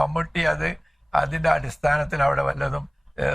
മമ്മൂട്ടി അത് അതിന്റെ അടിസ്ഥാനത്തിൽ അവിടെ വല്ലതും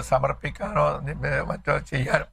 സമർപ്പിക്കാനോ മറ്റോ ചെയ്യാനോ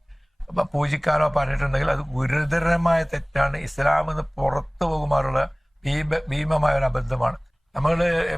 പൂജിക്കാനോ പറഞ്ഞിട്ടുണ്ടെങ്കിൽ അത് ഗുരുതരമായ തെറ്റാണ്. ഇസ്ലാം എന്ന് പുറത്തു പോകുമാറുള്ള ഭീമ ഭീമമായ ഒരു അബദ്ധമാണ്. നമ്മൾ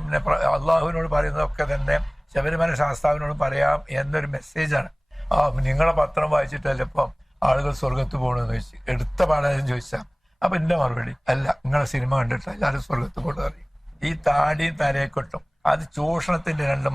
പിന്നെ അള്ളാഹുവിനോട് പറയുന്നതൊക്കെ തന്നെ ശബരിമല ശാസ്താവിനോട് പറയാം എന്നൊരു മെസ്സേജാണ്. ആ നിങ്ങളെ പത്രം വായിച്ചിട്ടല്ലേ ഇപ്പം ആളുകൾ സ്വർഗത്ത് പോകണമെന്ന് ചോദിച്ചു. എടുത്ത പാടാനും ചോദിച്ചാൽ അപ്പൊ എന്റെ മറുപടി അല്ല നിങ്ങളെ സിനിമ കണ്ടിട്ട് എല്ലാവരും സ്വർഗത്ത് പോകണമെന്ന് പറയും. ഈ താടിയും തലയെക്കൊട്ടും അത് ചൂഷണത്തിന്റെ രണ്ട്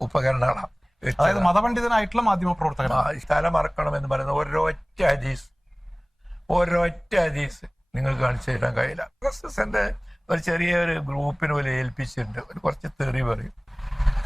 ഉപകരണങ്ങളാണ്. അതായത് മതപണ്ഡിതനായിട്ടുള്ള മാധ്യമ പ്രവർത്തകൻ സ്ഥലം മറക്കണം എന്ന് പറയുന്ന ഒരൊറ്റ ഹദീസ് ഒരൊറ്റ ഹദീസ് നിങ്ങൾ കാണിച്ചു തരാൻ കഴിയില്ല. എന്റെ ഒരു ചെറിയ ഒരു ഗ്രൂപ്പിന് പോലെ ഏൽപ്പിച്ചിട്ടുണ്ട്. ഒരു കുറച്ച് തെറി പറയും.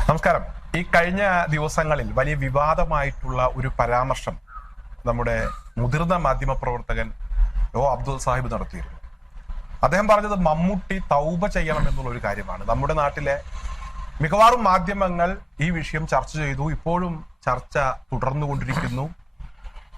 നമസ്കാരം. ഈ കഴിഞ്ഞ ദിവസങ്ങളിൽ വലിയ വിവാദമായിട്ടുള്ള ഒരു പരാമർശം നമ്മുടെ മുതിർന്ന മാധ്യമ പ്രവർത്തകൻ ഒ അബ്ദുൾ സാഹിബ് നടത്തിയിരുന്നു. അദ്ദേഹം പറഞ്ഞത് മമ്മൂട്ടി തൗബ ചെയ്യണം എന്നുള്ള ഒരു കാര്യമാണ്. നമ്മുടെ നാട്ടിലെ മിക്കവാറും മാധ്യമങ്ങൾ ഈ വിഷയം ചർച്ച ചെയ്തു. ഇപ്പോഴും ചർച്ച തുടർന്നുകൊണ്ടിരിക്കുന്നു.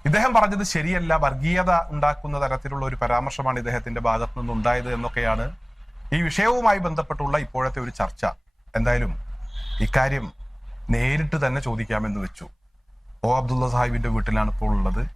ഇദ്ദേഹം പറഞ്ഞത് ശരിയല്ല. വർഗീയത ഉണ്ടാക്കുന്ന തരത്തിലുള്ള ഒരു പരാമർശമാണ് ഇദ്ദേഹത്തിന്റെ ഭാഗത്തു നിന്നുണ്ടായത് എന്നൊക്കെയാണ് ഈ വിഷയവുമായി ബന്ധപ്പെട്ടുള്ള ഇപ്പോഴത്തെ ഒരു ചർച്ച. എന്തായാലും ഇക്കാര്യം നേരിട്ട് തന്നെ ചോദിക്കാമെന്ന് വെച്ചു. ഒ അബ്ദുള്ള സാഹിബിന്റെ വീട്ടിലാണ് ഇപ്പോൾ ഉള്ളത്.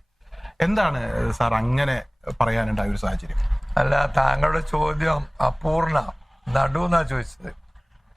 എന്താണ് സാർ അങ്ങനെ പറയാനുണ്ടായ ഒരു സാഹചര്യം? അല്ല താങ്കളുടെ ചോദ്യം അപൂർണ. നടുവെന്നാ ചോദിച്ചത്.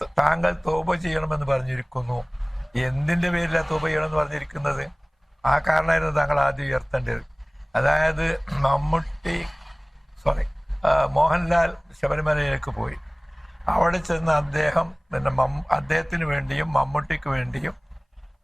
ത- താങ്കൾ തോപ ചെയ്യണമെന്ന് പറഞ്ഞിരിക്കുന്നു. എന്തിന്റെ പേരിലാ തോപ ചെയ്യണമെന്ന് പറഞ്ഞിരിക്കുന്നത്? ആ കാരണമായിരുന്നു താങ്കൾ ആദ്യം ഉയർത്തേണ്ടത്. അതായത് മമ്മൂട്ടി സോറി മോഹൻലാൽ ശബരിമലയിലേക്ക് പോയി. അവിടെ ചെന്ന് അദ്ദേഹം പിന്നെ അദ്ദേഹത്തിന് വേണ്ടിയും മമ്മൂട്ടിക്ക് വേണ്ടിയും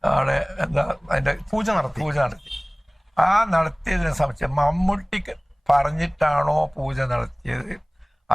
അവിടെ എന്താ അതിന്റെ പൂജ നടത്തി. പൂജ നടത്തി. ആ നടത്തിയതിനെ സംബന്ധിച്ച് മമ്മൂട്ടിക്ക് പറഞ്ഞിട്ടാണോ പൂജ നടത്തിയത്?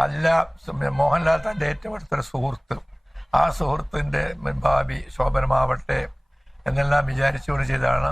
അല്ല മോഹൻലാൽ തന്റെ ഏറ്റവും അടുത്തൊരു സുഹൃത്ത്. ആ സുഹൃത്തിന്റെ ഭാവി ശോഭനമാവട്ടെ എന്നെല്ലാം വിചാരിച്ചുകൊണ്ട് ചെയ്താണ്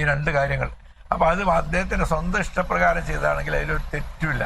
ഈ രണ്ട് കാര്യങ്ങൾ. അപ്പോൾ അത് അദ്ദേഹത്തിന്റെ സ്വന്തം ഇഷ്ടപ്രകാരം ചെയ്താണെങ്കിൽ അതിലൊരു തെറ്റുമില്ല.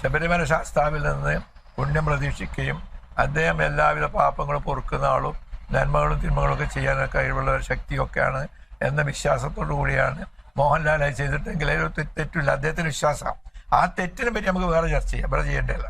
ശബരിമല ശാസ്താവിൽ നിന്ന് പുണ്യം പ്രതീക്ഷിക്കുകയും അദ്ദേഹം എല്ലാവിധ പാപങ്ങളും പൊറുക്കുന്ന ആളും നന്മകളും തിന്മകളും ഒക്കെ ചെയ്യാൻ കഴിവുള്ള ശക്തിയൊക്കെയാണ് എന്ന വിശ്വാസത്തോടു കൂടിയാണ് മോഹൻലാൽ അത് ചെയ്തിട്ടെങ്കിൽ അതിലൊരു തെറ്റില്ല. അദ്ദേഹത്തിന് വിശ്വാസം. ആ തെറ്റിനെ പറ്റി നമുക്ക് വേറെ ചർച്ച ചെയ്യാം. വേറെ ചെയ്യേണ്ടതല്ല.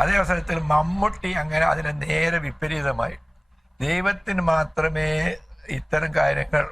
അതേ അവസരത്തിൽ മമ്മൂട്ടി അങ്ങനെ അതിനെ നേരെ വിപരീതമായി. ദൈവത്തിന് മാത്രമേ ഇത്തരം കാര്യങ്ങൾ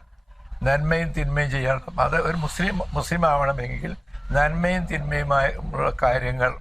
നന്മയും തിന്മയും ചെയ്യാറുള്ളൂ. അത് ഒരു മുസ്ലിം മുസ്ലിം ആവണമെങ്കിൽ നന്മയും തിന്മയുമായ കാര്യങ്ങൾ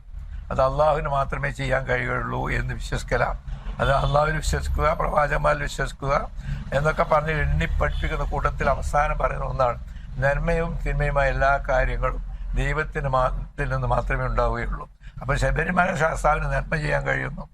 അത് അള്ളാഹുവിന് മാത്രമേ ചെയ്യാൻ കഴിയുള്ളൂ എന്ന് വിശ്വസിക്കലാം. അത് അള്ളാഹുവിൽ വിശ്വസിക്കുക പ്രവാചകന്മാരിൽ വിശ്വസിക്കുക എന്നൊക്കെ പറഞ്ഞ് എണ്ണിപ്പഠിപ്പിക്കുന്ന കൂട്ടത്തിൽ അവസാനം പറയുന്ന ഒന്നാണ് നന്മയും തിന്മയുമായ എല്ലാ കാര്യങ്ങളും ദൈവത്തിന് മാത്രത്തിൽ നിന്ന് മാത്രമേ ഉണ്ടാവുകയുള്ളൂ. അപ്പം ശബരിമല ശാസ്താവിന് നന്മ ചെയ്യാൻ കഴിയുന്നു.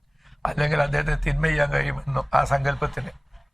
അല്ലെങ്കിൽ അദ്ദേഹത്തിന് തിന്മ ചെയ്യാൻ കഴിയുമെന്നും ആ സങ്കല്പത്തിന്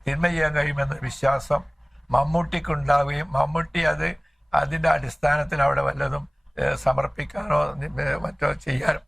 തിന്മ ചെയ്യാൻ കഴിയുമെന്ന വിശ്വാസം മമ്മൂട്ടിക്കുണ്ടാവുകയും മമ്മൂട്ടി അത് അതിന്റെ അടിസ്ഥാനത്തിൽ അവിടെ വല്ലതും സമർപ്പിക്കാനോ മറ്റോ ചെയ്യാനോ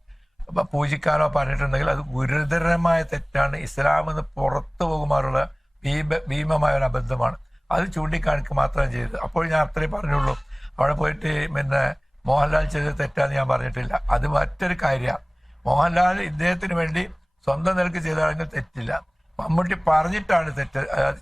പൂജിക്കാനോ പറഞ്ഞിട്ടുണ്ടെങ്കിൽ അത് ഗുരുതരമായ തെറ്റാണ്. ഇസ്ലാമെന്ന് പുറത്തു പോകുമാറുള്ള ഭീമ ഭീമമായ ഒരു അബദ്ധമാണ് അത് ചൂണ്ടിക്കാണിക്കുക മാത്രം ചെയ്തു. അപ്പോൾ ഞാൻ അത്രേ പറഞ്ഞുള്ളൂ. അവിടെ പോയിട്ട് പിന്നെ മോഹൻലാൽ ചെയ്തത് തെറ്റാന്ന് ഞാൻ പറഞ്ഞിട്ടില്ല. അത് മറ്റൊരു കാര്യമാണ് മോഹൻലാൽ ഇദ്ദേഹത്തിന് വേണ്ടി സ്വന്തം നിലയ്ക്ക് ചെയ്താണെങ്കിൽ തെറ്റില്ല. മമ്മൂട്ടി പറഞ്ഞിട്ടാണ് തെറ്റ്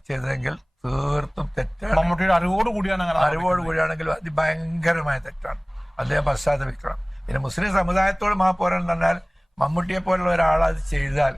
ചെയ്തതെങ്കിൽ തീർത്തും തെറ്റാണ്. മമ്മൂട്ടിയുടെ അറിവോട് കൂടിയാണ് അറിവോട് കൂടിയാണെങ്കിൽ അതിഭയങ്കരമായ തെറ്റാണ്. അദ്ദേഹം പശ്ചാത്തപിക്കണം. പിന്നെ മുസ്ലിം സമുദായത്തോട് മാ പോരാന്ന് പറഞ്ഞാൽ മമ്മൂട്ടിയെ പോലുള്ള ഒരാൾ അത് ചെയ്താൽ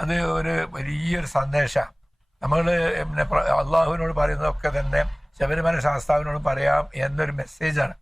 അത് ഒരു വലിയൊരു സന്ദേശമാണ്. നമ്മൾ പിന്നെ അള്ളാഹുവിനോട് പറയുന്നതൊക്കെ തന്നെ ശബരിമല ശാസ്താവിനോട് പറയാം എന്നൊരു മെസ്സേജാണ്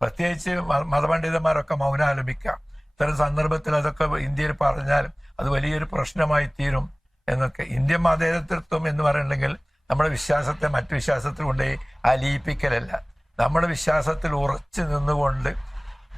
പ്രത്യേകിച്ച് മതപണ്ഡിതന്മാരൊക്കെ മൗനാലപിക്കാം ഇത്തരം സന്ദർഭത്തിൽ അതൊക്കെ ഇന്ത്യയിൽ പറഞ്ഞാൽ അത് വലിയൊരു പ്രശ്നമായി തീരും എന്നൊക്കെ. ഇന്ത്യൻ മതേതൃത്വം എന്ന് പറയുന്നുണ്ടെങ്കിൽ നമ്മുടെ വിശ്വാസത്തെ മറ്റു വിശ്വാസത്തിൽ കൊണ്ടുപോയി അലിയിപ്പിക്കലല്ല. നമ്മുടെ വിശ്വാസത്തിൽ ഉറച്ചു നിന്നുകൊണ്ട്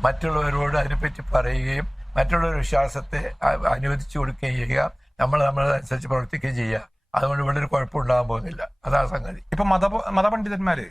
മറ്റുള്ളവരോട് അതിനെപ്പറ്റി പറയുകയും മറ്റുള്ളവരുടെ വിശ്വാസത്തെ അനുവദിച്ചു കൊടുക്കുകയും ചെയ്യുക. നമ്മൾ നമ്മളതനുസരിച്ച് പ്രവർത്തിക്കുകയും ചെയ്യുക. അതുകൊണ്ട് ഇവിടെ ഒരു കുഴപ്പമുണ്ടാകാൻ പോകുന്നില്ല. അതാ സംഗതി. ഇപ്പൊ മത മതപണ്ഡിതന്മാര്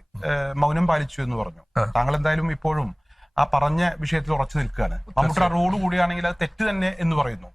മൗനം പാലിച്ചു എന്ന് പറഞ്ഞു. താങ്കൾ എന്തായാലും ഇപ്പോഴും ആ പറഞ്ഞ വിഷയത്തിൽ ഉറച്ചു നിൽക്കുകയാണ്. മമ്മൂട്ടി ആ റോഡ് കൂടിയാണെങ്കിൽ അത് തെറ്റ് തന്നെ എന്ന് പറയുന്നു.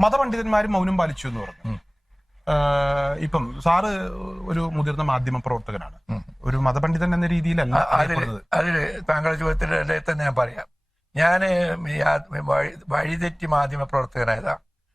മതപണ്ഡിതന്മാര് മൗനം പാലിച്ചു എന്ന് പറഞ്ഞു. ഇപ്പം സാറ് ഒരു മുതിർന്ന മാധ്യമ പ്രവർത്തകനാണ്. ഒരു മതപണ്ഡിതൻ എന്ന രീതിയിലല്ല അതിൽ താങ്കളുടെ ചോദ്യത്തിന്റെ തന്നെ ഞാൻ പറയാം. ഞാൻ വഴിതെറ്റി മാധ്യമ പ്രവർത്തകനായതാ.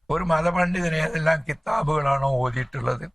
ഒരു മതപണ്ഡിതനെ ഏതെല്ലാം കിതാബുകളാണോ ഓതിയിട്ടുള്ളത്?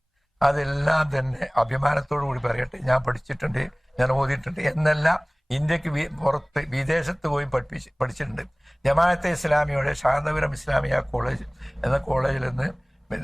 അതെല്ലാം തന്നെ അഭിമാനത്തോടു കൂടി പറയട്ടെ. ഞാൻ പഠിച്ചിട്ടുണ്ട് ഞാൻ ഓതിയിട്ടുണ്ട് എന്നെല്ലാം ഇന്ത്യയ്ക്ക് പുറത്ത് വിദേശത്ത് പോയി പഠിപ്പിച്ച് പഠിച്ചിട്ടുണ്ട്. ജമാഅത്തെ ഇസ്ലാമിയുടെ ശാന്തപുരം ഇസ്ലാമിയ കോളേജ് എന്ന കോളേജിൽ നിന്ന്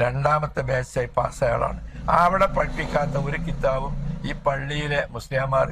രണ്ടാമത്തെ ബാച്ചായി പാസ്സായ ആളാണ് അവിടെ പഠിപ്പിക്കാത്ത ഒരു കിതാബും ഈ പള്ളിയിലെ മുസ്ലിംമാർ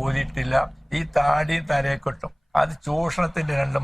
ഊതിയിട്ടില്ല ഈ താടിയും തലയെക്കെട്ടും അത് ചൂഷണത്തിന്റെ രണ്ട്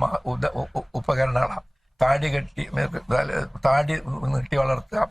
ഉപകരണങ്ങളാണ്. താടി കെട്ടി താടി നീട്ടി വളർത്തുക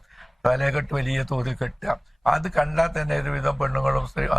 തലയെക്കെട്ട് വലിയ തോതിൽ കെട്ടുക അത് കണ്ടാൽ തന്നെ ഒരുവിധം പെണ്ണുങ്ങളും സ്ത്രീ-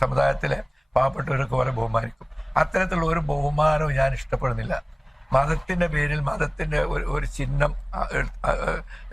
സമുദായത്തിലെ പാവപ്പെട്ടവരൊക്കെ പോലെ ബഹുമാനിക്കും. അത്തരത്തിലുള്ള ഒരു ബഹുമാനവും ഞാൻ ഇഷ്ടപ്പെടുന്നില്ല. മതത്തിന്റെ പേരിൽ മതത്തിന്റെ ഒരു ഒരു ചിഹ്നം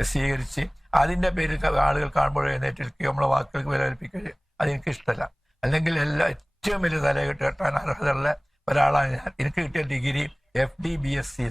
സ്വീകരിച്ച് അതിന്റെ പേരിൽ ആളുകൾ കാണുമ്പോൾ എഴുന്നേറ്റിരിക്കുകയോ നമ്മളെ വാക്കുകൾക്ക് വില കൽപ്പിക്കുകയോ അതെനിക്ക് ഇഷ്ടമല്ല അല്ലെങ്കിൽ എല്ലാ ഏറ്റവും വലിയ തലകെട്ട് കെട്ടാൻ അർഹതയുള്ള ഒരാളാണ് ഞാൻ. എനിക്ക് കിട്ടിയ degree F D B S C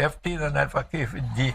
F T എന്ന് പറഞ്ഞാൽ ഫക്കീഫ് ജി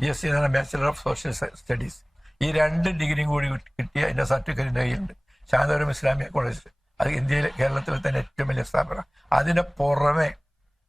ബി എസ് സി എന്ന് പറഞ്ഞാൽ ബാച്ചലർ ഓഫ് സോഷ്യൽ സ്റ്റഡീസ് ഈ രണ്ട് ഡിഗ്രിയും കൂടി കിട്ടി- കിട്ടിയ എന്റെ സർട്ടിഫിക്കറ്റിന്റെ കയ്യിലുണ്ട്. ശാന്തപുരം ഇസ്ലാമിക കോളേജ് അത് ഇന്ത്യയിൽ കേരളത്തിലെ തന്നെ ഏറ്റവും വലിയ സ്ഥാപനം. അതിന് പുറമെ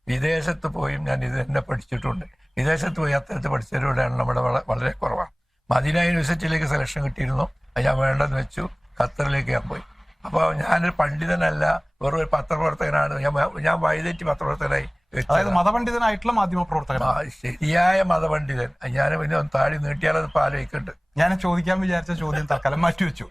വിദേശത്ത് പോയും ഞാൻ ഇത് തന്നെ പഠിച്ചിട്ടുണ്ട്. വിദേശത്ത് പോയി അത്തരത്തിൽ പഠിച്ചവരുടെ എണ്ണം നമ്മുടെ വള- വളരെ കുറവാണ്. മദീന യൂണിവേഴ്സിറ്റിയിലേക്ക് സെലക്ഷൻ കിട്ടിയിരുന്നു. അത് ഞാൻ വേണ്ടെന്ന് വെച്ചു. ഖത്തറിലേക്ക് ഞാൻ പോയി. അപ്പോൾ ഞാനൊരു പണ്ഡിതനല്ല. വെറും ഒരു പത്രപ്രവർത്തകനാണ്. ഞാൻ ഞാൻ വഴിതെറ്റി പത്രപ്രവർത്തകനായി. അതായത്. മതപണ്ഡിതനായിട്ടുള്ള മാധ്യമ പ്രവർത്തകൻ ശരിയായ മതപണ്ഡിതൻ. ഞാൻ പിന്നെ താഴെ നീട്ടിയാലത് ഇപ്പൊ ആലോചിക്കുന്നുണ്ട് ഞാൻ ചോദിക്കാൻ വിചാരിച്ച ചോദ്യം തൽക്കാലം മാറ്റിവെച്ചു.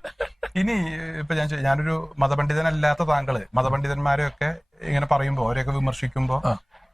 ഇനി ഇപ്പൊ ഞാൻ ഞാനൊരു മതപണ്ഡിതനല്ലാത്ത താങ്കൾ മതപണ്ഡിതന്മാരെയൊക്കെ ഇങ്ങനെ പറയുമ്പോ അവരെയൊക്കെ വിമർശിക്കുമ്പോ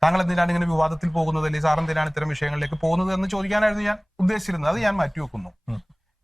താങ്കൾ എന്തിനാണ് ഇങ്ങനെ വിവാദത്തിൽ പോകുന്നത്? അല്ലെങ്കിൽ സാർ എന്തിനാണ് ഇത്തരം വിഷയങ്ങളിലേക്ക് പോകുന്നത് എന്ന് ചോദിക്കാനായിരുന്നു ഞാൻ ഉദ്ദേശിച്ചിരുന്നത്. അത് ഞാൻ മാറ്റിവെക്കുന്നു.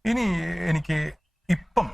ഇനി എനിക്ക് ഇപ്പം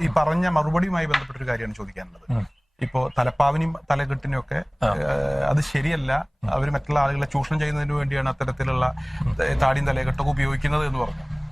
ഈ പറഞ്ഞ മറുപടിയുമായി ബന്ധപ്പെട്ടൊരു കാര്യമാണ് ചോദിക്കാനുള്ളത്. ഇപ്പോ തലപ്പാവിനും തലകെട്ടിനും ഒക്കെ അത് ശരിയല്ല. അവർ മറ്റുള്ള ആളുകളെ ചൂഷണം ചെയ്യുന്നതിന് വേണ്ടിയാണ് അത്തരത്തിലുള്ള താടിയും തലകെട്ടൊക്കെ ഉപയോഗിക്കുന്നത് എന്ന് പറഞ്ഞു.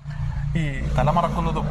ഈ തലമറക്കുന്നതും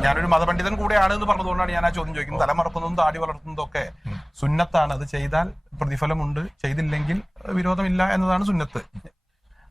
ഞാനൊരു മതപണ്ഡിതൻ കൂടെയാണ് എന്ന് പറഞ്ഞതുകൊണ്ടാണ് ഞാൻ ആ ചോദ്യം ചോദിക്കുന്നത്. തലമറക്കുന്നതും താടി വളർത്തുന്നതും ഒക്കെ സുന്നത്താണ്. അത് ചെയ്താൽ പ്രതിഫലമുണ്ട്. ചെയ്തില്ലെങ്കിൽ വിരോധമില്ല എന്നതാണ് സുന്നത്ത്.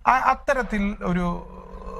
ആ- അത്തരത്തിൽ ഒരു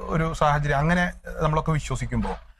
ഒരു സാഹചര്യം അങ്ങനെ നമ്മളൊക്കെ വിശ്വസിക്കുമ്പോൾ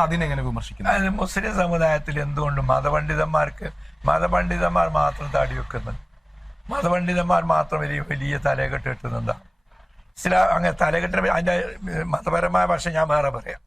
അതിനെങ്ങനെ വിമർശിക്കുന്നത്? മുസ്ലിം സമുദായത്തിൽ എന്തുകൊണ്ട് മതപണ്ഡിതന്മാർക്ക് മതപണ്ഡിതന്മാർ മാത്രം താടി വെക്കുന്നുണ്ട് മതപണ്ഡിതന്മാർ മാത്രം വലിയ വലിയ തലകെട്ട് കെട്ടുന്നുണ്ടാ. ചില അങ്ങനെ തലകെട്ടിന് അതിന്റെ മതപരമായ ഭാഷ ഞാൻ വേറെ പറയാം.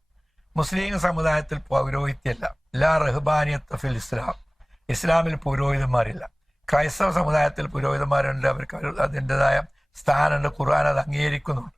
മുസ്ലിം സമുദായത്തിൽ പൗരോഹിത്യല്ല. ലാ റഹ്ബാനിയത്ത് ഫിൽ ഇസ്ലാം. ഇസ്ലാമിൽ പുരോഹിതന്മാരില്ല. ക്രൈസ്തവ സമുദായത്തിൽ പുരോഹിതന്മാരുണ്ട്. അവർക്ക് അവർ അതിന്റെതായ സ്ഥാനമുണ്ട്. ഖുർആൻ അത് അംഗീകരിക്കുന്നുണ്ട്.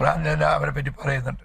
ഖുർആൻ അവരെ പറ്റി പറയുന്നുണ്ട്.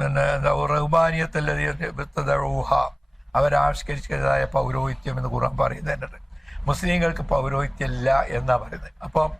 പിന്നെ എന്താ റഹ്ബാനിയത്തല്ലൂഹ അവരാവിഷ്കരിച്ചതായ പൗരോഹിത്യം എന്ന് ഖുർആൻ പറയുന്നുണ്ട്. മുസ്ലിങ്ങൾക്ക് പൗരോഹിത്യമില്ല എന്നാണ് പറയുന്നത്. അപ്പം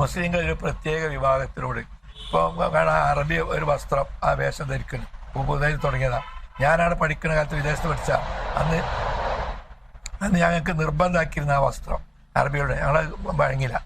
മുസ്ലിങ്ങൾ ഒരു പ്രത്യേക വിഭാഗത്തിലൂടെ ഇപ്പം കാണാൻ അറബി ഒരു വസ്ത്രം ആ വേഷം ധരിക്കുന്നു പുതുതായി തുടങ്ങിയതാ. ഞാനാണ് പഠിക്കുന്ന കാലത്ത് വിദേശത്ത് പഠിച്ച. അന്ന് അന്ന് ഞങ്ങൾക്ക് നിർബന്ധമാക്കിയിരുന്ന ആ വസ്ത്രം അറബിയുടെ ഞങ്ങൾ വഴങ്ങില്ല.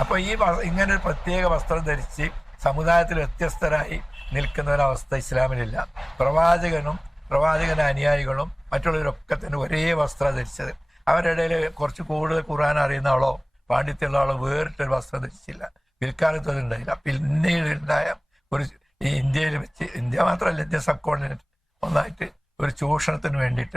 അപ്പോൾ ഈ ഇങ്ങനെ ഒരു പ്രത്യേക വസ്ത്രം ധരിച്ച് സമുദായത്തിൽ വ്യത്യസ്തരായി നിൽക്കുന്ന ഒരവസ്ഥ ഇസ്ലാമിലില്ല. പ്രവാചകനും പ്രവാചകന്റെ അനുയായികളും മറ്റുള്ളവരൊക്കെ തന്നെ ഒരേ വസ്ത്രം ധരിച്ചത്. അവരുടെ ഇടയിൽ കുറച്ച് കൂടുതൽ ഖുർആൻ അറിയുന്ന ആളോ പാണ്ഡിത്യമുള്ള ആളോ വേറിട്ടൊരു വസ്ത്രം ധരിച്ചില്ല. പിൽക്കാലത്ത് അത് ഉണ്ടായില്ല. പിന്നീട് ഉണ്ടായ ഒരു ഇന്ത്യയിൽ വെച്ച് ഇന്ത്യ മാത്രമല്ല ഇന്ത്യ സബ് ഒന്നായിട്ട് ഒരു ചൂഷണത്തിന് വേണ്ടിയിട്ട്.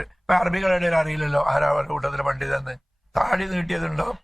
ഇപ്പൊ അറബികളുടെ ഇടയിൽ അറിയില്ലല്ലോ ആരാ അവരുടെ കൂട്ടത്തിൽ പണ്ഡിതെന്ന് താടി നീട്ടിയതുണ്ടാവും.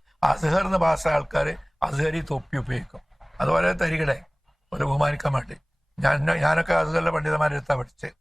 എന്ന് പാസ ആൾക്കാർ അസഹരി തൊപ്പി ഉപയോഗിക്കും. അതുപോലെ തരികടെ ഒരു ബഹുമാനിക്കാൻ വേണ്ടി. ഞാൻ ഞാനൊക്കെ അസ്ഹറിലെ പണ്ഡിതന്മാരെടുത്താണ് പഠിച്ചത്.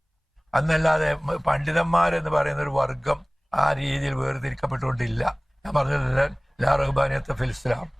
അന്നല്ലാതെ പണ്ഡിതന്മാർ എന്ന് പറയുന്ന ഒരു വർഗം ആ രീതിയിൽ വേർതിരിക്കപ്പെട്ടുകൊണ്ടില്ല. ഞാൻ പറഞ്ഞത് ലാ റഹ്ബാനിയത്ത് ഫിൽ ഇസ്ലാം.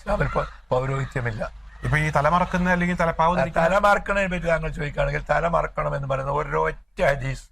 ഇസ്ലാമിൽ പൗരോഹിത്യമില്ല. ഇപ്പൊ ഈ തലമറക്കുന്ന അല്ലെങ്കിൽ തലപ്പാവ് ധരിക്കുന്ന തല മറക്കണതിനെ പറ്റി താങ്കൾ ചോദിക്കുകയാണെങ്കിൽ തലമറക്കണം എന്ന് പറയുന്നത് ഒരൊറ്റ ഹദീസ്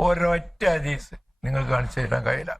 ഒരൊറ്റ ഹദീസ് നിങ്ങൾക്ക് കാണിച്ചു തരാൻ കഴിയില്ല.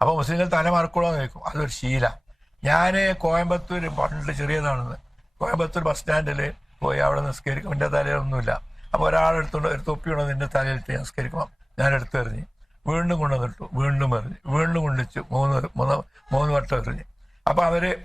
അപ്പൊ മുസ്ലിങ്ങൾ തല മറക്കണോ എന്ന് ചോദിക്കും. അതൊരു ശീല. ഞാൻ കോയമ്പത്തൂർ പണ്ട് ചെറിയതാണെന്ന്. കോയമ്പത്തൂർ ബസ് സ്റ്റാൻഡിൽ പോയി അവിടെ നിസ്കരിക്കും. എന്റെ തലയിലൊന്നുമില്ല അപ്പൊ ഒരാളെടുത്തുകൊണ്ട് ഒരു തൊപ്പി എന്റെ തലയിലിട്ട് ഞാൻ നിസ്കരിക്കണം. ഞാൻ എടുത്തെറിഞ്ഞ് വീണ്ടും കൊണ്ടുവന്നിട്ടു. വീണ്ടും എറിഞ്ഞ്. വീണ്ടും കൊണ്ടിച്ചു മൂന്ന് മൂന്ന് മൂന്ന് വട്ടം എറിഞ്ഞ്. അപ്പോൾ അവർ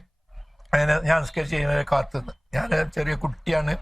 അങ്ങനെ ഞാൻ സ്കെച്ച് ചെയ്യുന്നവരെ കാത്തുനിന്ന്. ഞാൻ ചെറിയ കുട്ടിയാണ്.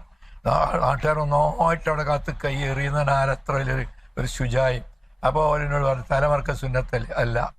നാട്ടുകാർ ഒന്നായിട്ട് അവിടെ കാത്ത് കൈ എറിയുന്ന ആരത്ര വലിയൊരു ഒരു ശുചായി. അപ്പോൾ അവരെന്നോട് പറഞ്ഞു തലമറക്ക സുന്നത്തല്ല അല്ല.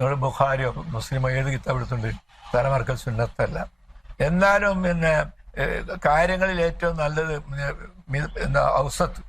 എന്നോട് ബുഖാരിയോ മുസ്ലിമോ ഏത് കിത്താബ് എടുത്തുണ്ട്? തലമറക്ക സുന്നത്തല്ല. എന്നാലും പിന്നെ കാര്യങ്ങളിൽ ഏറ്റവും നല്ലത് എന്താ ഔസത്ത്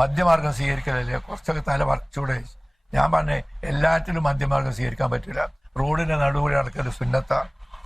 മധ്യമാർഗം സ്വീകരിക്കലല്ലേ? കുറച്ചൊക്കെ തല വർച്ചൂടെ ഞാൻ പറഞ്ഞേ എല്ലാറ്റിലും മധ്യമാർഗം സ്വീകരിക്കാൻ പറ്റില്ല റോഡിന്റെ നടുവിൽ അടക്കൽ സുന്നത്ത.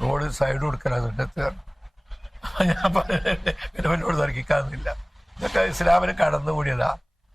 റോഡ് സൈഡ് കൊടുക്കല സുന്നത്ത്. ഞാൻ പറഞ്ഞില്ലേ, പിന്നെ എന്നോട് തർക്കിക്കാന്നില്ല ഇതൊക്കെ ഇസ്ലാമിന് കടന്നുകൂടിയതാ.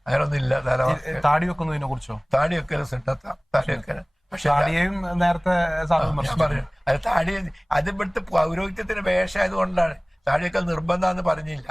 അങ്ങനൊന്നും ഇല്ല തല താടി വെക്കുന്നതിനെ കുറിച്ചോ? താടി താടിയൊക്കെ സുന്നത്ത വെക്കൽ പക്ഷെ നേരത്തെ പറഞ്ഞു അത് താടി അത് ഇവിടുത്തെ പൗരോഹിത്യത്തിന് വേഷമായത് കൊണ്ടാണ് താടിയൊക്കെ നിർബന്ധമെന്ന് പറഞ്ഞില്ല.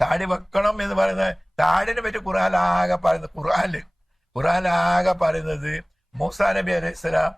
താടി വെക്കണം എന്ന് പറയുന്നത് താടിനെ പറ്റി ആകെ പറയുന്നത് ഖുർആൻ ആകെ പറയുന്നത് മൂസാ നബി അലൈഹി സ്വലാം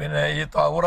പിന്നെ ഈ തൗറ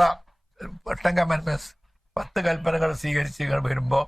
പെട്ടൻ കമൻമെന്റ്സ് പത്ത് കൽപ്പനകൾ സ്വീകരിച്ച് വരുമ്പോ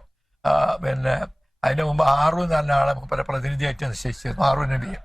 പിന്നെ അതിന് മുമ്പ് ആറു എന്ന് പറഞ്ഞ ആളെ പല പ്രതിനിധിയായിട്ട് നിശ്ചയിച്ചിരുന്നു ആറു നബിയെ.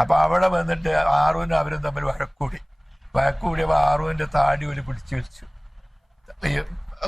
അപ്പൊ അവിടെ വന്നിട്ട് ആറുവിനും അവരും തമ്മിൽ വഴക്കൂടി. വഴക്കൂടിയപ്പോ ആറുവിന്റെ താടി ഒരു പിടിച്ചു വെച്ചു ഈ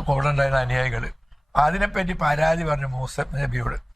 കൂടെ ഉണ്ടായിരുന്ന അനുയായികൾ. അതിനെപ്പറ്റി പരാതി പറഞ്ഞു മൂസ നബിയോട്.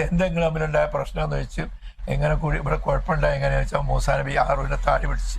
എന്തെങ്കിലും തമ്മിലുണ്ടായ പ്രശ്നം എന്ന് വെച്ച് എങ്ങനെ കൂടി ഇവിടെ കുഴപ്പമുണ്ടായ എങ്ങനെയാ വെച്ചാൽ മൂസ നബി ആറുവിനെ താടി പിടിച്ച്.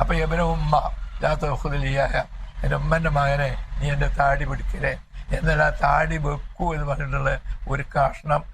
അപ്പൊ യബന ഉമ്മ ലാത്തലിയായ എന്റെ ഉമ്മന്റെ മകനെ നീ എന്റെ താടി പിടിക്കലേ എന്നാൽ ആ താടി വെക്കൂ എന്ന് പറഞ്ഞിട്ടുള്ള ഒരു കഷ്ണം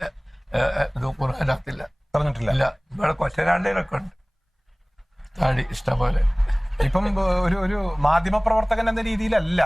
ഇത് പറഞ്ഞിട്ടില്ല. ഇല്ല. ഇവിടെ കൊച്ചരാണ്ടിലൊക്കെ ഉണ്ട്. താടി ഇഷ്ടം പോലെ ഇപ്പം ഒരു ഒരു മാധ്യമ പ്രവർത്തകൻ എന്ന രീതിയിലല്ല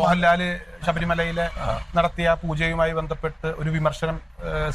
മോഹൻലാൽ ശബരിമലയിലെ നടത്തിയ പൂജയുമായി ബന്ധപ്പെട്ട് ഒരു വിമർശനം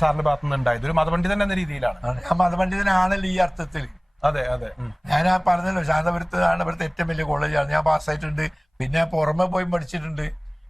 സാറിന്റെ ഭാഗത്തു നിന്ന് ഉണ്ടായത് ഒരു മതപണ്ഡിതൻ എന്ന രീതിയിലാണ്. ആ മതപണ്ഡിതനാണല്ലോ ഈ അർത്ഥത്തിൽ അതെ അതെ. ഞാൻ ആ പറഞ്ഞല്ലോ ശാന്തപുരത്താണ് ഇവിടുത്തെ ഏറ്റവും വലിയ കോളേജാണ് ഞാൻ പാസ്സായിട്ടുണ്ട്. പിന്നെ പുറമെ പോയി പഠിച്ചിട്ടുണ്ട്.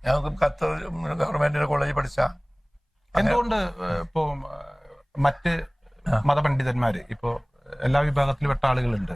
ഞങ്ങൾക്ക് കത്ത് ഗവൺമെന്റിന്റെ കോളേജ് പഠിച്ച. എന്തുകൊണ്ട് ഇപ്പോ മറ്റ് മതപണ്ഡിതന്മാര് ഇപ്പോ എല്ലാ വിഭാഗത്തിൽപ്പെട്ട ആളുകളുണ്ട്.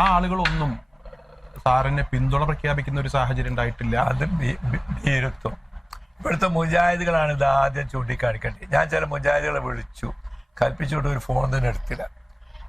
ആ ആളുകളൊന്നും സാറിന് പിന്തുണ പ്രഖ്യാപിക്കുന്ന ഒരു സാഹചര്യം ഉണ്ടായിട്ടില്ല. അത് ഭീരുത്വം ഇവിടുത്തെ മുജാഹിദുകളാണ് ഇത് ആദ്യം ചൂണ്ടിക്കാണിക്കേണ്ടത്. ഞാൻ ചില മുജാഹിദുകളെ വിളിച്ചു. കൽപ്പിച്ചുകൊണ്ട് ഒരു ഫോൺ തന്നെ എടുത്തില്ല.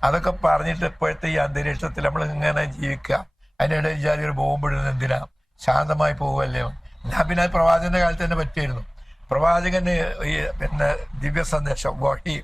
അതൊക്കെ പറഞ്ഞിട്ട് ഇപ്പോഴത്തെ ഈ അന്തരീക്ഷത്തിൽ നമ്മൾ ഇങ്ങനെ ജീവിക്കുക? അതിനിടയിൽ ജാതി ഒരു ബോംബ് ഇടുന്നത് എന്തിനാ? ശാന്തമായി പോകുമല്ലേ ഞാൻ പിന്നെ പ്രവാചകന്റെ കാലത്ത് തന്നെ പറ്റിയിരുന്നു. പ്രവാചകന് ഈ പിന്നെ ദിവ്യ സന്ദേശം വഴി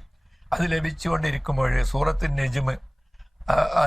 അത് ലഭിച്ചുകൊണ്ടിരിക്കുമ്പോൾ സൂറത്ത് നെജ്മ്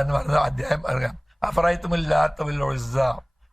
എന്ന് പറഞ്ഞ അധ്യായം അറിയാം. അഫറൈത്തുമില്ലാത്തവൽ ഉസ്സ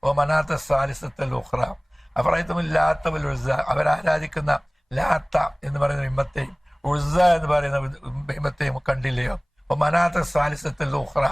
ഓ മനാത്ത സാലിസത്തൽ ഉഖ്റ. അഫറൈത്തുമില്ലാത്തവൽ ഉസ്സ അവരാരാധിക്കുന്ന ലാത്ത എന്ന് പറയുന്ന ബിംബത്തെയും ഉഴ്സ എന്ന് പറയുന്ന ബിംബത്തെയും കണ്ടില്ലയോ? ഓ മനാത്ത സാലിസത്തൽ ഉഹ്റ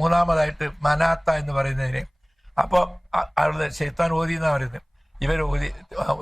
മൂന്നാമതായിട്ട് മനാത്ത എന്ന് പറയുന്നതിനെ. അപ്പോൾ അവരുടെ ശൈത്താൻ ഓതി എന്നാ പറയുന്നത് ഇവർ ഓതി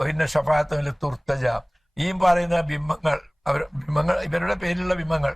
പിന്നെ ഷഫാത്തമില്ല തുർത്തജ. ഈ പറയുന്ന ബിംബങ്ങൾ അവർ ബിംബങ്ങൾ ഇവരുടെ പേരിലുള്ള ബിംബങ്ങൾ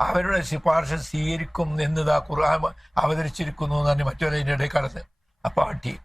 അവരുടെ ശിപാർശ സ്വീകരിക്കും എന്നതാ ഖുർആൻ അവതരിച്ചിരിക്കുന്നു എന്ന് പറഞ്ഞ് മറ്റൊരതിന്റെ ഇടയിൽ കടന്ന്. അപ്പൊ ആട്ടി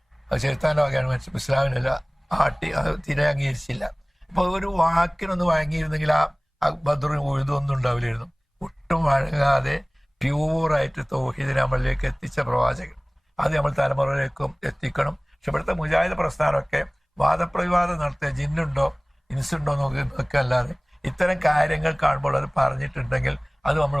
അത് ചെറുത്താന്റെ വകയാണ് മനസ്സിൽ ഇസ്ലാമിനല്ല. ആട്ടി അത് തീരെ അംഗീകരിച്ചില്ല. അപ്പൊ ഒരു വാക്കിനൊന്ന് വഴങ്ങിയിരുന്നെങ്കിൽ ആ ബദറിന് ഉഴുതൊന്നും ഉണ്ടാവില്ലായിരുന്നു. ഒട്ടും വഴങ്ങാതെ പ്യൂറായിട്ട് തൗഹീദിനെ നമ്മളിലേക്ക് എത്തിച്ച പ്രവാചകൻ. അത് നമ്മൾ തലമുറയിലേക്കും എത്തിക്കണം. പക്ഷെ ഇവിടുത്തെ മുജാഹിദ് പ്രസ്ഥാനമൊക്കെ വാദപ്രതിവാദം നടത്തിയ ജിന്നുണ്ടോ ഇൻസുണ്ടോ നോക്കി നോക്കുക അല്ലാതെ ഇത്തരം കാര്യങ്ങൾ കാണുമ്പോൾ അത് പറഞ്ഞിട്ടുണ്ടെങ്കിൽ അത് നമ്മൾ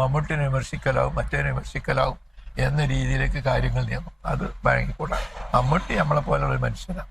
മമ്മൂട്ടിനെ വിമർശിക്കലാവും മറ്റേനെ വിമർശിക്കലാവും എന്ന രീതിയിലേക്ക് കാര്യങ്ങൾ നീങ്ങും. അത് വഴങ്ങിക്കൂടാ മമ്മൂട്ടി നമ്മളെ പോലുള്ള ഒരു മനുഷ്യനാണ്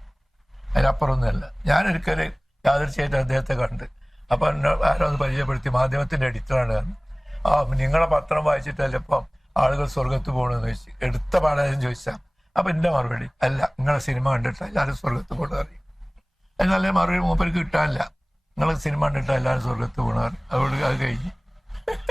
അതിനപ്പുറമൊന്നുമല്ല ഞാനൊരിക്കൽ യാദൃശ്യമായിട്ട് അദ്ദേഹത്തെ കണ്ട്. അപ്പൊ ആരോ ഒന്ന് പരിചയപ്പെടുത്തി. മാധ്യമത്തിന്റെ എഡിറ്ററാണ് കാരണം ആ നിങ്ങളെ പത്രം വായിച്ചിട്ടല്ല ഇപ്പം ആളുകൾ സ്വർഗത്ത് പോകണമെന്ന് ചോദിച്ചു. എടുത്ത പാടാനും ചോദിച്ചാൽ അപ്പൊ എന്റെ മറുപടി അല്ല നിങ്ങളെ സിനിമ കണ്ടിട്ട് എല്ലാവരും സ്വർഗത്ത് പോകണമെന്ന് അറിയും എന്നാലേ മറുപടി മൂപ്പർക്ക് കിട്ടാനില്ല. നിങ്ങളെ സിനിമ കണ്ടിട്ട് എല്ലാവരും സ്വർഗത്ത് പോകണമെന്ന് അറിയും അതുകൊണ്ട് അത് കഴിഞ്ഞു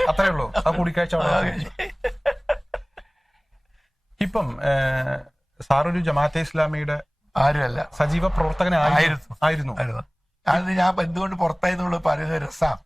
അത്രേ ഉള്ളൂ. ആ കൂടിക്കാഴ്ച ഇപ്പം സാറൊരു ജമാഅത്തെ ഇസ്ലാമിയുടെ ആരുമല്ല. സജീവ പ്രവർത്തകനെ ആയിരുന്നു. അത് ഞാൻ എന്തുകൊണ്ട് പുറത്തായെന്നുള്ളത് പറയുന്നത് രസമാണ്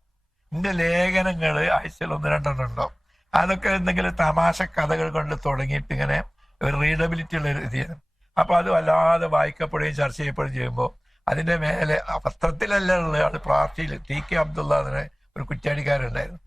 എന്റെ ലേഖനങ്ങൾ ആഴ്ചയിൽ ഒന്ന് രണ്ടെണ്ണം ഉണ്ടാവും അതൊക്കെ എന്തെങ്കിലും തമാശ കഥകൾ കൊണ്ട് തുടങ്ങിയിട്ട് ഇങ്ങനെ ഒരു റീഡബിലിറ്റി ഉള്ള രീതിയാണ് അപ്പോൾ അത് വല്ലാതെ വായിക്കപ്പെടുകയും ചർച്ച ചെയ്യപ്പെടുകയും ചെയ്യുമ്പോൾ അതിന്റെ മേലെ പത്രത്തിലല്ല ഉള്ള ആൾ പ്രാർത്ഥിയിൽ ടി കെ അബ്ദുള്ള അതിനെ ഒരു കുറ്റാടിക്കാരുണ്ടായിരുന്നു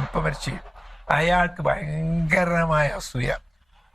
ഇപ്പൊ മരിച്ചു. അയാൾക്ക് ഭയങ്കരമായ അസൂയ.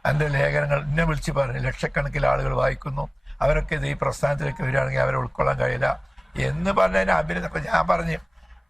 എന്റെ ലേഖനങ്ങൾ എന്നെ വിളിച്ച് പറഞ്ഞു. ലക്ഷക്കണക്കിന് ആളുകൾ വായിക്കുന്നു. അവരൊക്കെ ഇത് ഈ പ്രസ്ഥാനത്തിലേക്ക് വരികയാണെങ്കിൽ അവരെ ഉൾക്കൊള്ളാൻ കഴിയില്ല എന്ന് പറഞ്ഞതിന് അഭിനന്ദനം. ഞാൻ പറഞ്ഞു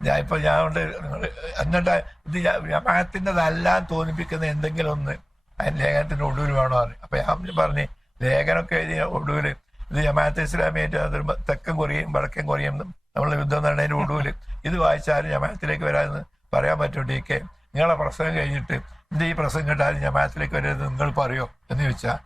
ഞാൻ ഇപ്പൊ ഞാൻ കൊണ്ട് നിങ്ങൾ എന്നിട്ട് ഇത് ജമാഅത്തിന്റെതല്ലാൻ തോന്നിപ്പിക്കുന്ന എന്തെങ്കിലും ഒന്ന് അതിന് ലേഖനത്തിന്റെ ഒടുവിൽ വേണോ പറഞ്ഞു. അപ്പൊ ഞാൻ പറഞ്ഞു ലേഖനമൊക്കെ എഴുതിയ ഒടുവിൽ ഇത് ജമാഅത്ത് ഇസ്ലാമിയായിട്ട് അതൊരു തെക്കൻ കൊറിയയും വടക്കൻ കൊറിയയും നമ്മളുടെ യുദ്ധം നടന്നതിന്റെ ഒടുവിൽ ഇത് വായിച്ചാലും ജമാഅത്തിലേക്ക് വരാമെന്ന് പറയാൻ പറ്റുമോ ഡി കെ നിങ്ങളെ പ്രസംഗം കഴിഞ്ഞിട്ട് എന്ത് ഈ പ്രസംഗം കേട്ടാലും ജമാഅത്തിലേക്ക് വരരുത് നിങ്ങൾ പറയോ എന്ന് ചോദിച്ചാൽ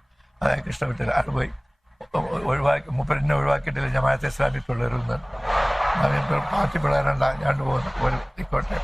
അതായത് ഇഷ്ടപ്പെട്ടില്ല അത് പോയി. ഒഴിവാക്കി മുപ്പരിനെ ഒഴിവാക്കിയിട്ടില്ല ജമാഅത്തെ ഇസ്ലാമിൽ പിള്ളേരുന്ന് പാർട്ടി പിള്ളേരണ്ട ഞാണ്ട് പോകുന്നു ഒരു ഇക്കോട്ടെ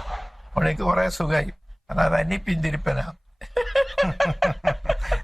അവിടെ എനിക്ക് കുറേ സുഖമായി അതായത് അത് അനി പിന്തിരിപ്പനാ.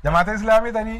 ജമാഅത്തെ ഇസ്ലാമി തനി.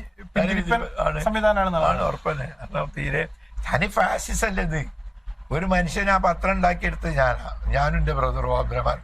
സംവിധാനമാണ് ഉറപ്പന്നെ തീരെ തനി ഫാസിസ് അല്ലേ ഇത്? ഒരു മനുഷ്യൻ ആ പത്രം ഉണ്ടാക്കിയെടുത്ത് ഞാനാ. ഞാനും എന്റെ ബ്രദർ ഓബ്രമാൻ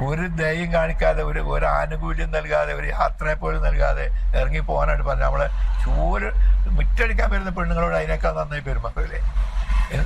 ഒരു ദയം കാണിക്കാതെ ഒരു ഒരു ആനുകൂല്യം നൽകാതെ ഒരു യാത്രയെപ്പോഴും നൽകാതെ ഇറങ്ങി പോകാനായിട്ട് പറഞ്ഞു നമ്മളെ ചൂര് മുറ്റടിക്കാൻ വരുന്ന പെണ്ണുങ്ങളോട് അതിനേക്കാൾ നന്നായി പെരുമാറില്ലേ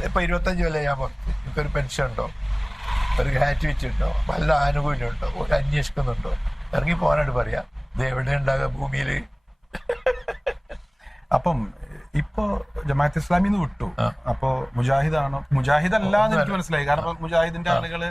ഇപ്പൊ ഇരുപത്തഞ്ച് കൊല്ലം ഞാൻ എനിക്കൊരു പെൻഷൻ ഉണ്ടോ? ഒരു ഗ്രാറ്റുവിറ്റി ഉണ്ടോ? വല്ല ആനുകൂല്യം ഉണ്ടോ? ഒരു അന്വേഷിക്കുന്നുണ്ടോ? ഇറങ്ങി പോകാനായിട്ട് പറയാം. ഇത് എവിടെ ഉണ്ടാകുക ഭൂമിയിൽ അപ്പം ഇപ്പോ ജമാഅത്ത് ഇസ്ലാമിന്ന് വിട്ടു. അപ്പോ മുജാഹിദ് മുജാഹിദാണോ? മുജാഹിദ് അല്ല എന്ന് എനിക്ക് മനസ്സിലായി. കാരണം മുജാഹിദിന്റെ ആളുകൾ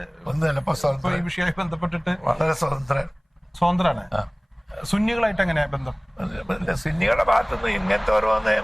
ഈ വിഷയമായി ബന്ധപ്പെട്ടിട്ട് വളരെ സ്വതന്ത്ര സ്വതന്ത്രാണ്. സുന്നികളായിട്ട് എങ്ങനെ ബന്ധം? സുന്നികളുടെ ഭാഗത്തുനിന്ന് ഇങ്ങനത്തെ ഓരോന്ന്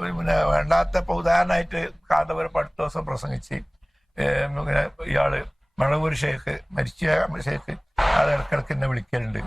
പിന്നെ വേണ്ടാത്ത ഉദാഹരണമായിട്ട് കാന്തപുരം അടുത്ത ദിവസം പ്രസംഗിച്ച് ഇയാൾ മഴവൂർ ഷേഖ് മരിച്ച ഷേഖ് ആൾ ഇടക്കിടക്ക് എന്നെ വിളിക്കലുണ്ട്.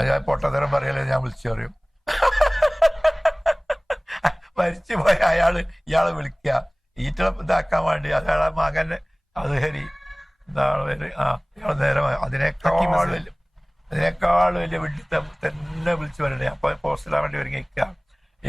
അയാൾ പൊട്ടത്തരം പറയലേ ഞാൻ വിളിച്ചു പറയും. മരിച്ചു പോയ അയാൾ ഇയാളെ വിളിക്കുക. ഈറ്റ ഇതാക്കാൻ വേണ്ടി അയാളെ മകൻ അദ്ഹരി എന്താണ് പേര്? ആ ഇയാളെ നേരെ അതിനേക്കാൾ വലിയ അതിനേക്കാൾ വലിയ വിഡിത്തം തന്നെ വിളിച്ചു വരണേ അപ്പൊ പോസ്റ്റിലാൻ വേണ്ടി ഒരുങ്ങി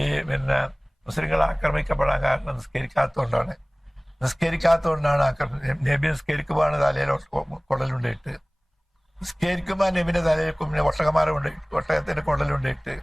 ഈ പിന്നെ മുസ്ലിങ്ങൾ ആക്രമിക്കപ്പെടാൻ കാരണം നിസ്കരിക്കാത്തതുകൊണ്ടാണ്. നിസ്കരിക്കാത്തതുകൊണ്ടാണ് ആക്രമി നബി നിസ്കരിക്കുമ്പോഴാണ് തലയിൽ കുടലുണ്ടിട്ട്. നിസ്കരിക്കുമ്പോൾ നബിന്റെ തലയിൽ പിന്നെ ഒട്ടകമാരം ഉണ്ട് കുടലുണ്ട് കുടലുണ്ടിട്ട്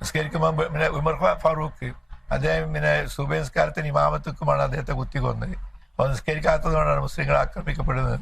നിസ്കരിക്കുമ്പോൾ പിന്നെ ഉമർ ഫാറൂഖ് അദ്ദേഹം പിന്നെ സുബേസ്കാരത്തിന് ഇമാമത്തുക്കുമാണ് അദ്ദേഹത്തെ കുത്തിക്കൊന്നത്. അപ്പൊ നിസ്കരിക്കാത്തതുകൊണ്ടാണ് മുസ്ലിങ്ങൾ ആക്രമിക്കപ്പെടുന്നത്.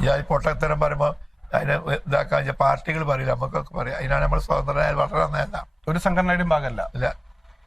ഇയാൾ പൊട്ടത്തരം പറയുമ്പോൾ അതിനെ ഇതാക്കാൻ വെച്ചാൽ പാർട്ടികൾ പറയില്ല നമുക്കൊക്കെ പറയാം. അതിനാണ് നമ്മൾ സ്വതന്ത്രനായാൽ വളരെ നന്നല്ല. ഒരു സംഘടനയുടെ ഭാഗമല്ല. ഇല്ല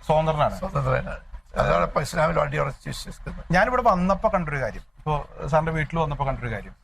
സ്വതന്ത്രനാണ്. സ്വതന്ത്രനാണ്. അതാണ് ഇപ്പൊ ഇസ്ലാമിൽ വണ്ടി ഉറച്ച് വിശ്വസിക്കുന്നത്. ഞാനിവിടെ വന്നപ്പോ കണ്ടൊരു കാര്യം. ഇപ്പോ സാറിന്റെ വീട്ടിൽ വന്നപ്പോ കണ്ടൊരു കാര്യം.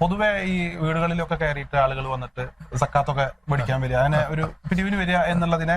പൊതുവെ ഈ വീടുകളിലൊക്കെ കയറിയിട്ട് ആളുകൾ വന്നിട്ട് സക്കാത്തൊക്കെ മേടിക്കാൻ വരിക. അങ്ങനെ ഒരു പിരിവിന് വരിക എന്നുള്ളതിനെ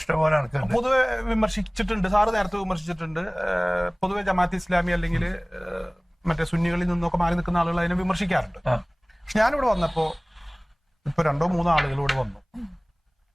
ഇഷ്ടംപോലെ പൊതുവെ വിമർശിച്ചിട്ടുണ്ട്. സാറ് നേരത്തെ വിമർശിച്ചിട്ടുണ്ട്. പൊതുവെ ജമാഅത്ത് ഇസ്ലാമി അല്ലെങ്കിൽ മറ്റേ സുന്നികളിൽ നിന്നൊക്കെ മാറി നിൽക്കുന്ന ആളുകൾ അതിനെ വിമർശിക്കാറുണ്ട്. ഞാനിവിടെ വന്നപ്പോ ഇപ്പൊ രണ്ടോ മൂന്നോ ആളുകളോട് വന്നു.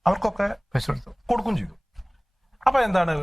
അവർക്കൊക്കെ കൊടുക്കും ചെയ്തു. അപ്പൊ എന്താണ്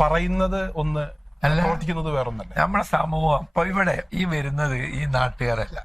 പറയുന്നത് ഒന്ന് അല്ല? പ്രവർത്തിക്കുന്നത് വേറൊന്നല്ല. നമ്മുടെ സമൂഹം അപ്പൊ ഇവിടെ ഈ വരുന്നത് ഈ നാട്ടുകാരല്ല.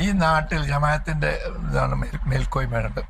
ഈ നാട്ടിൽ ജമാഅത്തിന്റെ ഇതാണ് മേൽ- മേൽക്കോയ്മയുണ്ട്.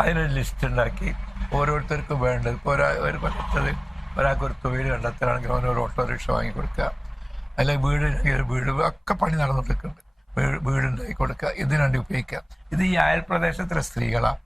അതിനൊരു ലിസ്റ്റ് ഉണ്ടാക്കി. ഓരോരുത്തർക്കും വേണ്ടത്. ഇപ്പോൾ ഒരാ ഒരു കൊല്ലത്തത് ഒരാൾക്ക് ഒരു തൊഴിൽ കണ്ടെത്തലാണെങ്കിൽ അവന് ഒരു ഓട്ടോറിക്ഷ വാങ്ങി കൊടുക്കുക. അല്ലെങ്കിൽ വീട് ഒരു വീട് ഒക്കെ പണി നടന്നുകൊണ്ടിരിക്കുന്നുണ്ട്. വീട് വീടുണ്ടാക്കി കൊടുക്കുക. ഇതിനുവേണ്ടി ഉപയോഗിക്കുക. ഇത് ഈ അയൽപ്രദേശത്തിലെ സ്ത്രീകളാണ്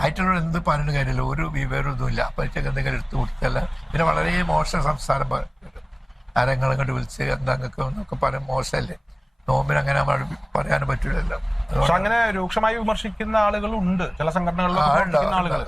ആയിട്ടുള്ള എന്ത് പറഞ്ഞിട്ട് കാര്യമില്ല. ഒരു വിവരവും ഇതുമില്ല പരീക്ഷയ്ക്ക് എന്തെങ്കിലും എടുത്തു കൊടുത്തല്ല പിന്നെ വളരെ മോശം സംസാരം ആരെങ്കിലും അങ്ങോട്ട് വിളിച്ച് എന്താ നിങ്ങൾക്ക് എന്നൊക്കെ പറയാൻ മോശമല്ലേ? നോമ്പിന് അങ്ങനെ പറയാൻ പറയാനും പറ്റില്ലല്ലോ അങ്ങനെ രൂക്ഷമായി വിമർശിക്കുന്ന ആളുകളുണ്ട് ചില സംഘടനകളിലൊക്കെ ആ, ആളുകൾ.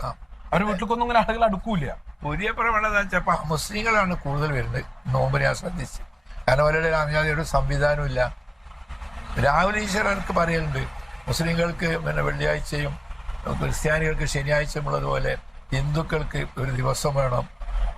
അവരുടെ വീട്ടിലേക്കൊന്നും ഇങ്ങനെ ആളുകൾ അടുക്കൂല പുതിയ പ്രവണത വെച്ചപ്പോൾ മുസ്ലിങ്ങളാണ് കൂടുതൽ വരുന്നത് നോമ്പിനെ ഞാൻ ശ്രദ്ധിച്ച് കാരണം അവരുടെ രാമജാതിയുടെ സംവിധാനം ഇല്ല. രാഹുൽ ഈശ്വരർക്ക് പറയലുണ്ട്. മുസ്ലിങ്ങൾക്ക് പിന്നെ വെള്ളിയാഴ്ചയും ക്രിസ്ത്യാനികൾക്ക് ശനിയാഴ്ചയുമുള്ളതുപോലെ ഹിന്ദുക്കൾക്ക് ഒരു ദിവസം വേണം.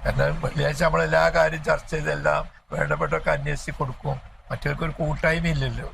എന്നാൽ വെള്ളിയാഴ്ച നമ്മൾ എല്ലാ കാര്യം ചർച്ച ചെയ്തെല്ലാം വേണ്ടപ്പെട്ടൊക്കെ അന്വേഷിച്ച് കൊടുക്കും. മറ്റവർക്ക് ഒരു കൂട്ടായ്മ ഇല്ലല്ലോ.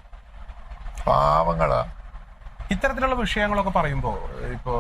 പാവങ്ങളാ. ഇത്തരത്തിലുള്ള വിഷയങ്ങളൊക്കെ പറയുമ്പോൾ ഇപ്പോ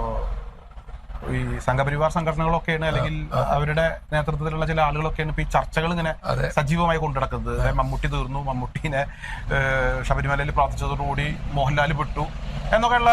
ഈ സംഘപരിവാർ സംഘടനകളൊക്കെയാണ് അല്ലെങ്കിൽ അവരുടെ നേതൃത്വത്തിലുള്ള ചില ആളുകളൊക്കെയാണ് ഇപ്പൊ ഈ ചർച്ചകൾ ഇങ്ങനെ സജീവമായി കൊണ്ടുനടക്കുന്നത്. മമ്മൂട്ടി തീർന്നു മമ്മൂട്ടിനെ ശബരിമലയിൽ പ്രാർത്ഥിച്ചതോടുകൂടി മോഹൻലാൽ വിട്ടു എന്നൊക്കെയുള്ള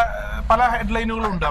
പല ഹെഡ്ലൈനുകളും ഉണ്ട്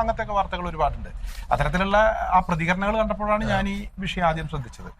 അങ്ങനത്തെ വാർത്തകൾ ഒരുപാടുണ്ട്. അത്തരത്തിലുള്ള ആ പ്രതികരണങ്ങൾ കണ്ടപ്പോഴാണ് ഞാൻ ഈ വിഷയം ആദ്യം ശ്രദ്ധിച്ചത്.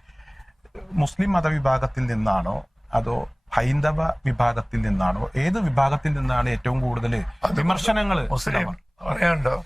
മുസ്ലിം മതവിഭാഗത്തിൽ നിന്നാണോ അതോ ഹൈന്ദവ വിഭാഗത്തിൽ നിന്നാണോ? ഏത് വിഭാഗത്തിൽ നിന്നാണ് ഏറ്റവും കൂടുതൽ വിമർശനങ്ങൾ മുസ്ലിം പറയാനുണ്ടോ?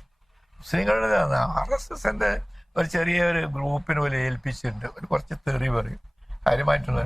മുസ്ലിങ്ങളുടെ ആർ എസ് എസിന്റെ ഒരു ചെറിയ ഒരു ഗ്രൂപ്പിന് പോലെ ഏൽപ്പിച്ചിട്ടുണ്ട്. ഒരു കുറച്ച് തെറി പറയും. കാര്യമായിട്ടുള്ള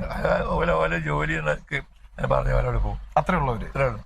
ഓല ഓല ജോലി എന്നൊക്കെ പറഞ്ഞ പോലോട് പോകും. അത്രേ ഉള്ളൂ ഇത്രേ ഉള്ളൂ.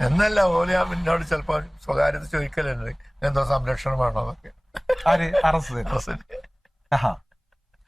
എന്നല്ല ഓല എന്നോട് ചിലപ്പോൾ സ്വകാര്യത ചോദിക്കലുണ്ട്. എന്തോ സംരക്ഷണം വേണോ എന്നൊക്കെ. ആര്? Arrest president.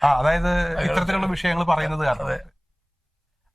അതായത് ഇത്തരത്തിലുള്ള വിഷയങ്ങൾ പറയുന്നത് കാരണം.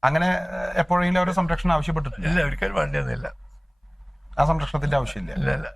അങ്ങനെ എപ്പോഴെങ്കിലും അവരെ സംരക്ഷണം ആവശ്യപ്പെട്ടിട്ടില്ല? ഇല്ല ഒരിക്കലും വേണ്ടിയൊന്നുമില്ല. ആ സംരക്ഷണത്തിന്റെ ആവശ്യമില്ല.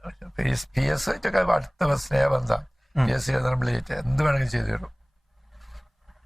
പി എസ് ഒക്കെ അടുത്ത സ്നേഹബന്ധം. പി എസ് സി വിളിച്ചിട്ട് എന്ത് വേണമെങ്കിലും ചെയ്തു തരും.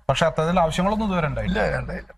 പക്ഷെ അത്തരത്തിൽ ആവശ്യങ്ങളൊന്നും ഇതുവരെ ഉണ്ടായില്ല. ഉണ്ടായില്ല.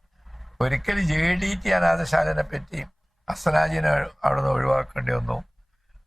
ഒരിക്കലും ജെ ഡി ടി അനാഥശാലനെ പറ്റി അസനാജിനെ അവിടെ നിന്ന് ഒഴിവാക്കേണ്ടി വന്നു.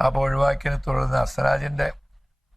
അപ്പോൾ ഒഴിവാക്കിയതിനെ തുടർന്ന് അസനാജിന്റെ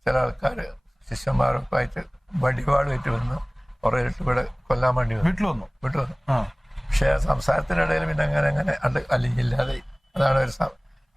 ചില ആൾക്കാർ ശിഷ്യന്മാരൊക്കെ ആയിട്ട് വടിവാളുമായിട്ട് വന്നു. കുറേ ഇവിടെ കൊല്ലാൻ വേണ്ടി വന്നു. വീട്ടിൽ വന്നു? വീട്ടിൽ വന്നു. ആ. പക്ഷേ സംസാരത്തിനിടയിൽ പിന്നെ അങ്ങനെ അങ്ങനെ അത് അലിഞ്ഞില്ലാതെ അതാണ് ഒരു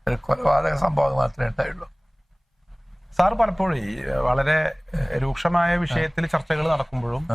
ഒരു കൊലപാതക സംഭവം മാത്രമേ ഉണ്ടായുള്ളൂ. സാർ പലപ്പോഴും വളരെ രൂക്ഷമായ വിഷയത്തിൽ ചർച്ചകൾ നടക്കുമ്പോഴും.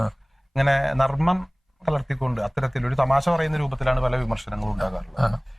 ഇങ്ങനെ നർമ്മം കലർത്തിക്കൊണ്ട് അത്തരത്തിൽ ഒരു തമാശ പറയുന്ന രൂപത്തിലാണ് പല വിമർശനങ്ങളും ഉണ്ടാകാറുള്ളത്.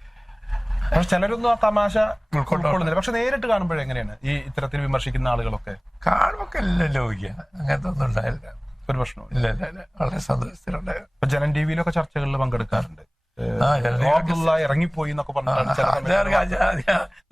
പക്ഷെ ചിലരൊന്നും ആ തമാശ ഉൾക്കൊള്ളുന്നില്ല. പക്ഷെ നേരിട്ട് കാണുമ്പോൾ എങ്ങനെയാണ് ഈ ഇത്തരത്തിൽ വിമർശിക്കുന്ന ആളുകളൊക്കെ? കാണുമൊക്കെ എല്ലാം ലോകിയ അങ്ങനത്തെ ഒന്നും ഉണ്ടായില്ല. ഒരു പ്രശ്നവും ഇല്ല. വളരെ സന്തോഷത്തിലുണ്ടായിരുന്നു. ഇപ്പൊ ജനൻ ടി വിയിലൊക്കെ ചർച്ചകളിൽ പങ്കെടുക്കാറുണ്ട്. ഇറങ്ങിപ്പോയി എന്നൊക്കെ പറഞ്ഞു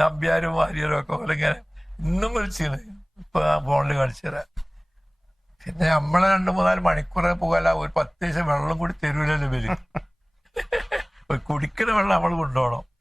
നമ്പ്യാരും വാര്യരും ഒക്കെ ഇങ്ങനെ ഇന്നും വിളിച്ചിരുന്നു ഇപ്പൊ ഫോണിൽ കാണിച്ചു തരാം. പിന്നെ നമ്മളെ രണ്ടു മൂന്നാൽ മണിക്കൂറെ പോകാല ഒരു പത്ത് ദിവസം വെള്ളം കൂടി തരൂലല്ലോ ഇവർ. കുടിക്കുന്ന വെള്ളം നമ്മൾ കൊണ്ടുപോകണം.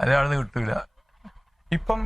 അല്ലാതെ കിട്ടൂല ഇപ്പം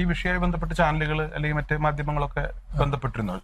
ഈ വിഷയവുമായി ബന്ധപ്പെട്ട ചാനലുകൾ അല്ലെങ്കിൽ മറ്റ് മാധ്യമങ്ങളൊക്കെ ബന്ധപ്പെട്ടിരുന്നു?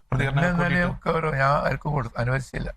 ഞാൻ ആർക്കും കൊടുത്തു അനുവദിച്ചില്ല.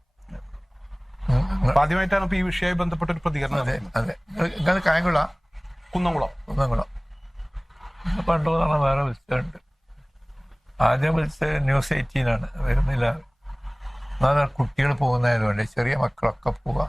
ആദ്യമായിട്ടാണ് ഇപ്പൊ ഈ വിഷയവുമായി ബന്ധപ്പെട്ട ഒരു പ്രതികരണം അതെ. അതെ. നിങ്ങൾ കായംകുള? കുന്നംകുളം. കുന്നംകുളം. പണ്ട് പറഞ്ഞ വേറെ വിളിച്ചിട്ടുണ്ട് ആദ്യം വിളിച്ചത് ന്യൂസ് എയ്റ്റീനാണ്. വരുന്നില്ല. എന്നാൽ കുട്ടികൾ പോകുന്നതായതുകൊണ്ട് ചെറിയ മക്കളൊക്കെ പോവാ.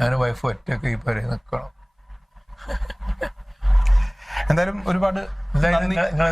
ഞാൻ വൈഫ് ഒറ്റയ്ക്ക് ഈ പേരെ നിൽക്കണം എന്തായാലും ഒരുപാട്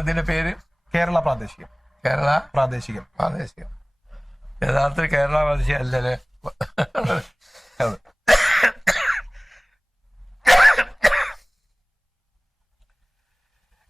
ഇതിന്റെ പേര്? കേരള പ്രാദേശികം. കേരള പ്രാദേശികം. പ്രാദേശികം. യഥാർത്ഥത്തിൽ കേരള പ്രാദേശികം അല്ലല്ലേ?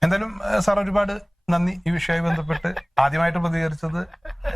എന്തായാലും സാർ ഒരുപാട് നന്ദി ഈ വിഷയവുമായി ബന്ധപ്പെട്ട്. ആദ്യമായിട്ട് പ്രതികരിച്ചത്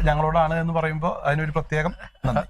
ഞങ്ങളോടാണ് എന്ന് പറയുമ്പോൾ അതിനൊരു പ്രത്യേകം നന്ദി.